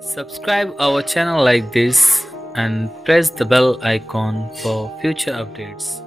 Subscribe our channel like this and press the bell icon for future updates.